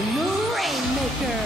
the Rainmaker,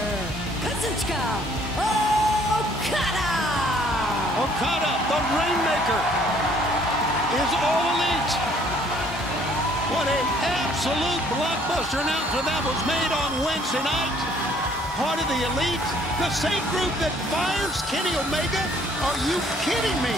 Kazuchika Okada. Okada, the Rainmaker, is all elite. What an absolute blockbuster announcement that was made on Wednesday night. Part of the elite, the same group that fires Kenny Omega. Are you kidding me?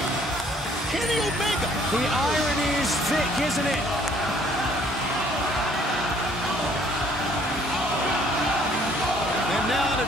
Kenny Omega. The irony is thick, isn't it?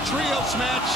Trios match.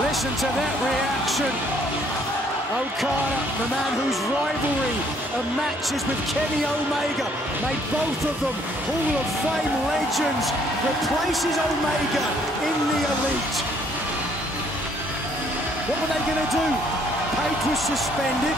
Listen to that reaction. Okada, the man whose rivalry and matches with Kenny Omega made both of them Hall of Fame legends, replaces Omega in the Elite. What were they going to do? Page was suspended.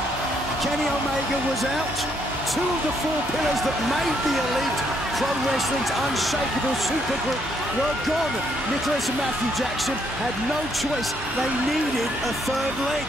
Kenny Omega was out. Two of the four pillars that made the Elite Pro Wrestling's unshakable supergroup were gone. Nicholas and Matthew Jackson had no choice. They needed a third leg.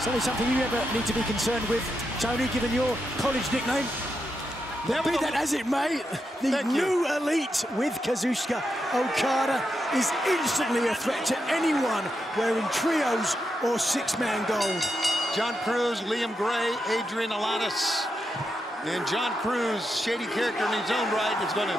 Certainly something you ever need to be concerned with, Tony, given your college nickname. But be that as it may, the Thank new elite with Kazuchika Okada is instantly a threat to anyone wearing trios or six-man gold. John Cruz, Liam Gray, Adrian Alanis. And John Cruz, shady character in his own right, is going to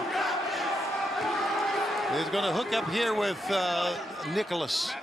is going to hook up here with uh, Nicholas,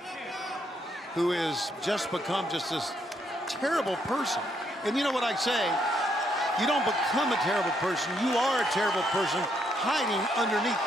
who has just become just this terrible person. And you know what I say? You don't become a terrible person. You are a terrible person hiding underneath.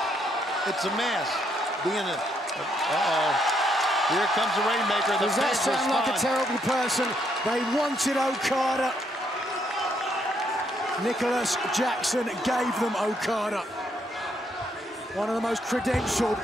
It's a mask. Being a, uh-oh. Here comes the Rainmaker. The Does that sound like a terrible person? They wanted Okada. Nicholas Jackson gave them Okada. One of the most credentialed,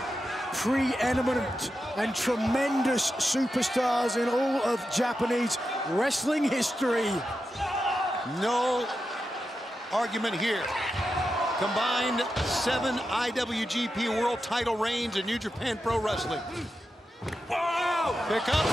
preeminent, and tremendous superstars in all of Japanese wrestling history. No argument here. Combined seven IWGP World Title reigns in New Japan Pro Wrestling. Pick up.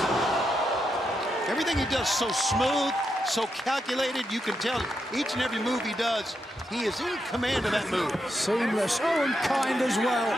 Everything he does so smooth, so calculated. You can tell each and every move he does, he is in command of that move. Seamless, oh, and kind as well.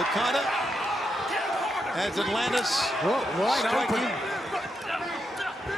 Okada as Atlantis Oh, wide striking. open.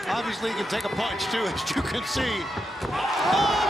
Obviously, he can take a punch too, as you can see. Oh,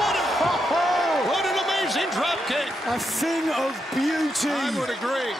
what, a, Oh, what an amazing drop kick! a thing of beauty. I would agree.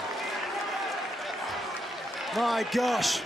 My gosh.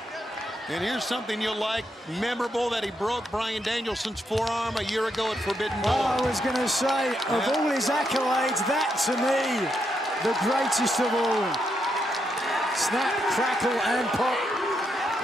And here's something you'll like, memorable that he broke Bryan Danielson's forearm a year ago at Forbidden Door. I was going to say, of all his accolades, that to me, the greatest of all. Snap, crackle, and pop.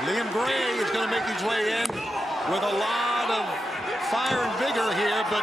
Liam Gray is going to make his way in with a lot of fire and vigor here, but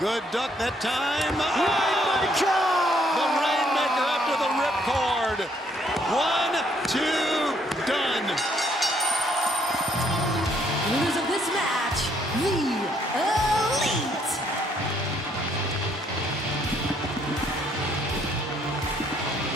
good duck that time. Oh!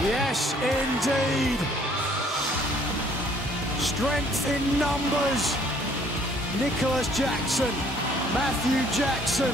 Yes, indeed. Strength in numbers. Nicholas Jackson, Matthew Jackson,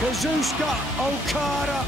Kazuchika Okada,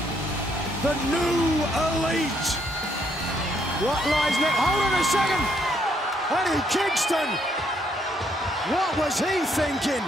the new elite. What lies next? Hold on a second. Eddie Kingston. What was he thinking?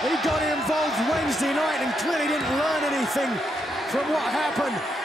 He got involved Wednesday night and clearly didn't learn anything from what happened.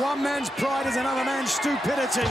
One man's pride is another man's stupidity.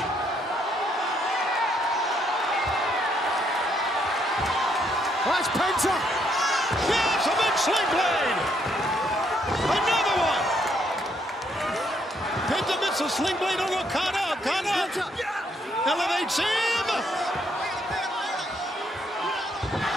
That's Penta. Yes, a big sling blade. Another one. Penta misses a sling blade on Okada. Okada elevates him.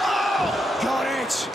Oh, got it.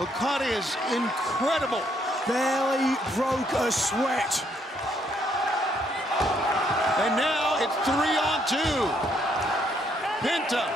Okada is incredible. Barely broke a sweat. And now it's three on two. Penta,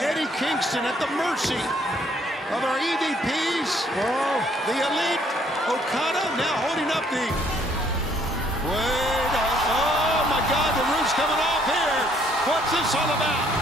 Eddie Kingston at the mercy of our EVPs. Oh, The elite Okada now holding up the. Wait, oh my God, the roof's coming off. Here. What's this all about?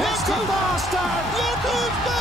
It's the bastard! Look who's back!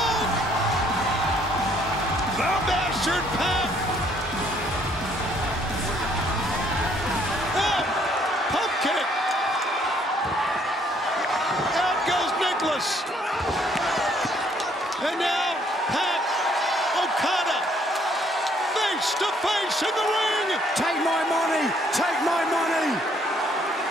Face to face in the ring! Take my money! Take my money!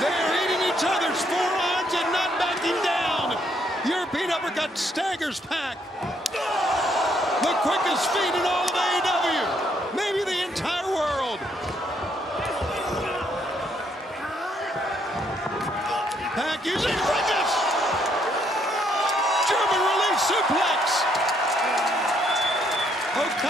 They're eating each other's forearms and not backing down. European uppercut staggers Pac. The quickest feet in all of AEW.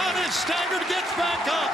Okada is staggered, gets back up.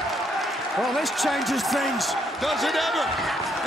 Well, this changes things. Does it ever?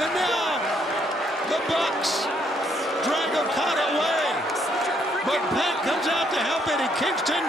And now the Bucks drag Okada away. But Pac comes out to help Eddie Kingston.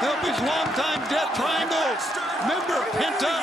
Help his longtime Death Triangle member Penta.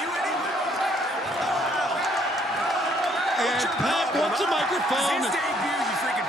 And Pac wants a microphone.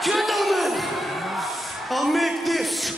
Gentlemen, I'll make this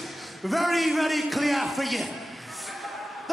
very, very clear for you.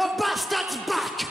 The bastard's back.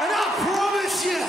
And I promise you,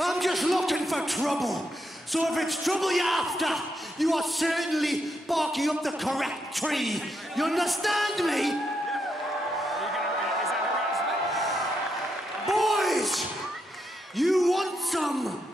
I'm just looking for trouble. So if it's trouble you're after, you are certainly barking up the correct tree. You understand me? Boys, you want some?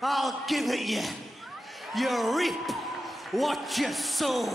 I'll give it you. You reap what you sow.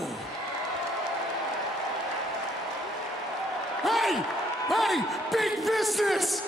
Hey! Hey! Big business!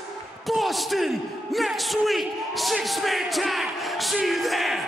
Boston! Next week! Six-man tag! See you there!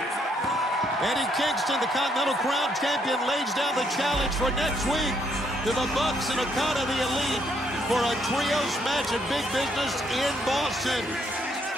Eddie Kingston, the Continental Crown Champion, lays down the challenge for next week to the Bucks and Okada, the Elite, for a trios match at Big Business in Boston.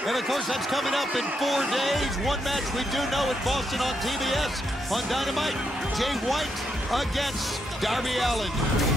And of course, that's coming up in four days. One match we do know in Boston on TBS on Dynamite. Jay White against Darby Allin.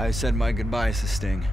I said my goodbyes to Sting.